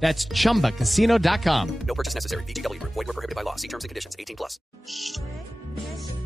That's chumbacasino.com. No purchase necessary. BGW. Void were prohibited by law. See terms and conditions. 18 plus.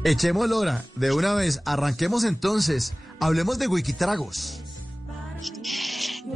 Echemos lora, de una vez, arranquemos entonces, hablemos de Wikitragos.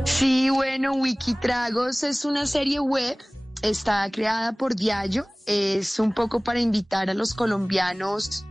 Sí, bueno, Wikitragos es una serie web, está creada por Diallo, es un poco para invitar a los colombianos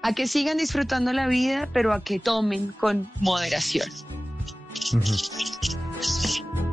a que sigan disfrutando la vida, pero a que tomen con moderación.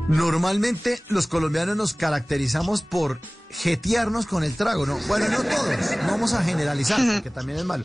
Normalmente los colombianos nos caracterizamos por jetearnos con el trago, ¿no? Bueno, no todos, no vamos a generalizar, porque también es malo.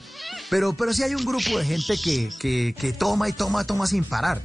Pero, pero sí hay un grupo de gente que, que, que toma y toma, toma sin parar.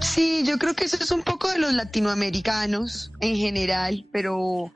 Sí, yo creo que eso es un poco de los latinoamericanos en general, pero,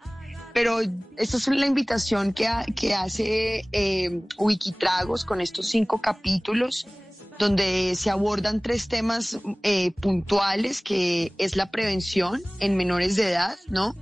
pero esta es la invitación que, ha- que hace eh, Wikitragos con estos cinco capítulos donde se abordan tres temas eh, puntuales, que es la prevención en menores de edad, ¿no?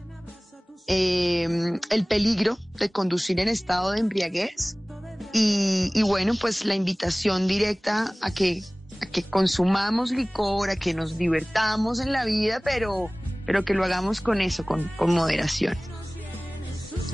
Eh, el peligro de conducir en estado de embriaguez y, y bueno, pues la invitación directa a que, a que consumamos licor, a que nos divertamos en la vida, pero, pero que lo hagamos con eso, con, con moderación.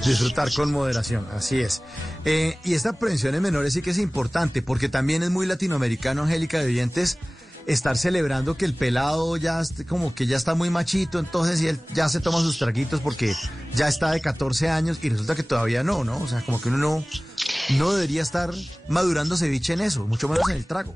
Disfrutar con moderación, así es. Eh, y esta prevención en menores sí que es importante, porque también es muy latinoamericano, Angélica de Oyentes, estar celebrando que el pelado ya como que ya está muy machito, entonces y él ya se toma sus traguitos porque ya está de 14 años y resulta que todavía no, ¿no? O sea, como que uno no, no debería estar madurando ceviche en eso, mucho menos en el trago.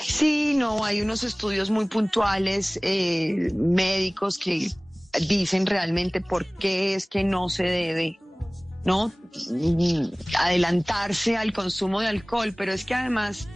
Sí, no, hay unos estudios muy puntuales eh, médicos que dicen realmente por qué es que no se debe, ¿no? Mm, Adelantarse al consumo de alcohol, pero es que además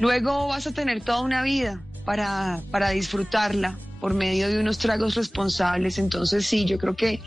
luego vas a tener toda una vida para, para disfrutarla por medio de unos tragos responsables. Entonces sí, yo creo que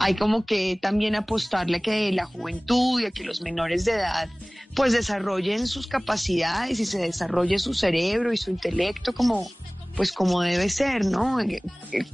hay como que también apostarle a que la juventud y a que los menores de edad pues desarrollen sus capacidades y se desarrolle su cerebro y su intelecto como pues como debe ser, ¿no?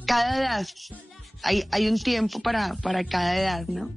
Cada edad, hay, hay un tiempo para, para cada edad, ¿no?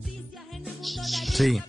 Sí.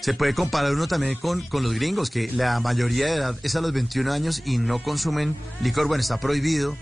Se puede comparar uno también con, con los gringos, que la mayoría de edad es a los 21 años y no consumen licor. Bueno, está prohibido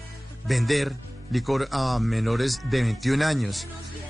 vender licor a menores de 21 años.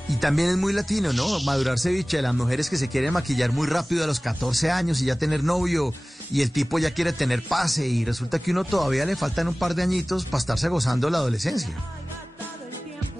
Y también es muy latino, ¿no? Madurar ceviche, las mujeres que se quieren maquillar muy rápido a los 14 años y ya tener novio, y el tipo ya quiere tener pase, y resulta que uno todavía le faltan un par de añitos para estarse gozando la adolescencia.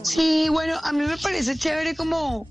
Sí, bueno, a mí me parece chévere como,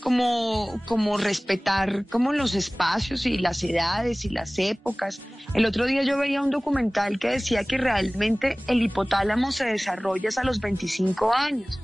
como, como respetar como los espacios y las edades y las épocas. El otro día yo veía un documental que decía que realmente el hipotálamo se desarrolla hasta los 25 años.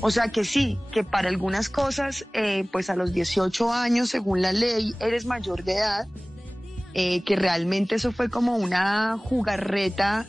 O sea que sí, que para algunas cosas, eh, pues a los 18 años, según la ley, eres mayor de edad, eh, que realmente eso fue como una jugarreta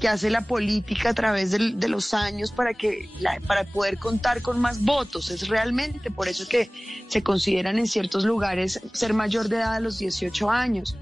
que hace la política a través del- de, los años para que la- para poder contar con más votos. Es realmente por eso que se consideran en ciertos lugares ser mayor de edad a los 18 años.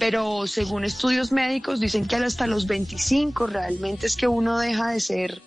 Pero según estudios médicos dicen que hasta los 25 realmente es que uno deja de ser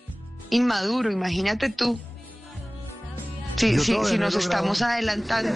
inmaduro. Imagínate tú. Sí, sí, si nos logrado. estamos adelantando.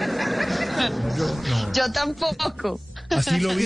Yo, no. Yo tampoco. Así lo vi,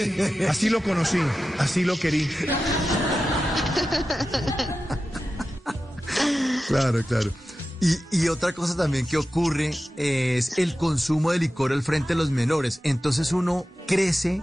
así lo conocí, así lo querí. Claro, claro. Y, y otra cosa también que ocurre es el consumo de licor al frente de los menores. Entonces uno crece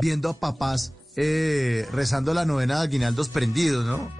viendo a papás eh, rezando la novena de aguinaldos prendidos, ¿no?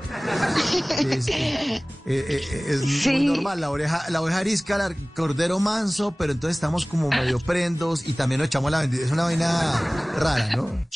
Es, eh, eh, es muy normal, la oreja, la oveja arisca, el cordero manso, pero entonces estamos como medio prendos y también nos echamos la bendición. Es una vaina rara, ¿no?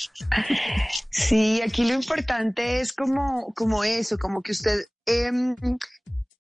Sí, aquí lo importante es como, como eso, como que usted em,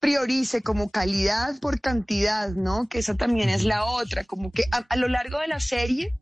priorice como calidad por cantidad, ¿no? Que esa también es la otra, como que a, a lo largo de la serie,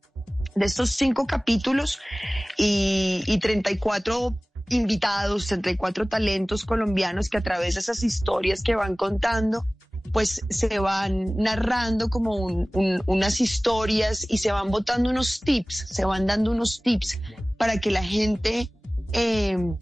de estos cinco capítulos y, y 34 invitados, 34 talentos colombianos que a través de esas historias que van contando, pues se van narrando como unas historias y se van botando unos tips, se van dando unos tips para que la gente eh,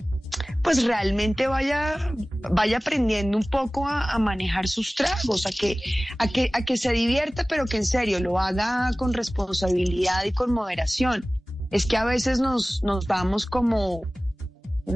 pues realmente vaya, vaya aprendiendo un poco a, manejar sus tragos, a que, a, que, a que se divierta, pero que en serio lo haga con responsabilidad y con moderación. Es que a veces nos, nos vamos como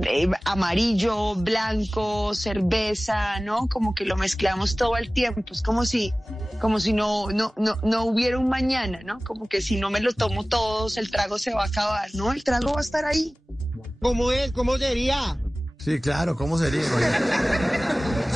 eh, amarillo, blanco, cerveza, ¿no? Como que lo mezclamos todo el tiempo. Es como si, como si no, no, no, no hubiera un mañana, ¿no? Como que si no me lo tomo todos, el trago se va a acabar. No, el trago va a estar ahí. ¿Cómo es? ¿Cómo sería? Sí, claro, ¿cómo sería?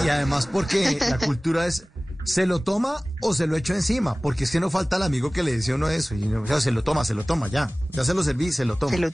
Y además porque la cultura es, ¿se lo toma o se lo echo encima? Porque es que no falta el amigo que le dice uno eso. Y o sea, se lo toma, se lo toma, ya. Ya se lo serví, se lo toma. Se lo,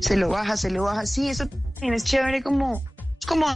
se lo baja, se lo baja. Sí, eso también es chévere como, como,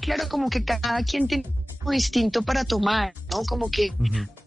claro, como que cada quien tiene algo distinto para tomar, ¿no? Como que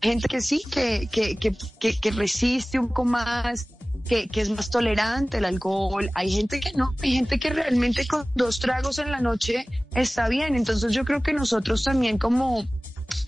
gente que sí, que, que, que, que, resiste un poco más, que, que, es más tolerante al alcohol, hay gente que no, hay gente que realmente con dos tragos en la noche está bien. Entonces yo creo que nosotros también como,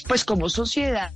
pues como sociedad,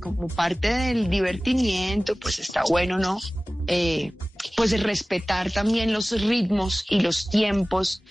como parte del divertimiento, pues está bueno, ¿no? Eh, pues respetar también los ritmos y los tiempos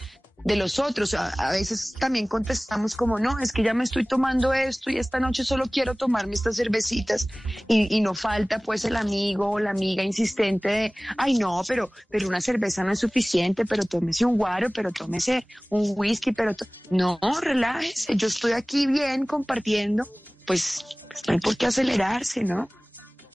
de los otros. A, veces también contestamos como, no, es que ya me estoy tomando esto y esta noche solo quiero tomarme estas cervecitas y, no falta pues el amigo o la amiga insistente de, ay no, pero, pero una cerveza no es suficiente, pero tómese un guaro, pero tómese un whisky, pero no, relájese, yo estoy aquí bien compartiendo, pues, pues no hay por qué acelerarse, ¿no?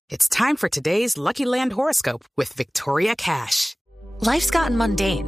It's time for today's Lucky Land horoscope with Victoria Cash. Life's gotten mundane,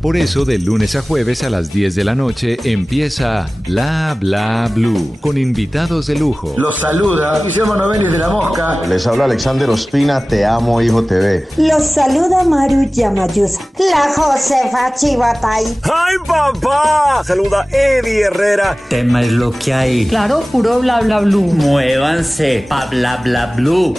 Por eso, de lunes a jueves a las 10 de la noche empieza Bla Bla Blue con invitados de lujo. Los saluda Guillermo Novelli de La Mosca. Les habla Alexander Ospina, Te Amo Hijo TV. Los saluda Maru Yamayusa. La Josefa Chivatay. ¡Ay, papá! Saluda Eddie Herrera. Tema es lo que hay. Claro, puro Bla Bla Blue. Muévanse pa Bla Bla Blue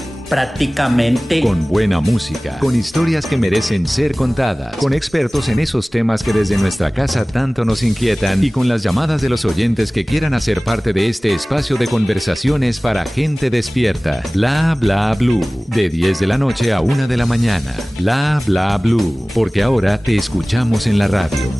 prácticamente. Con buena música, con historias que merecen ser contadas, con expertos en esos temas que desde nuestra casa tanto nos inquietan y con las llamadas de los oyentes que quieran hacer parte de este espacio de conversaciones para gente despierta. Bla bla blue. De 10 de la noche a 1 de la mañana. Bla bla blue. Porque ahora te escuchamos en la radio.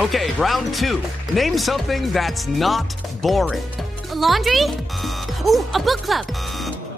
Okay, round 2. Name something that's not boring. laundry? Ooh, a book club.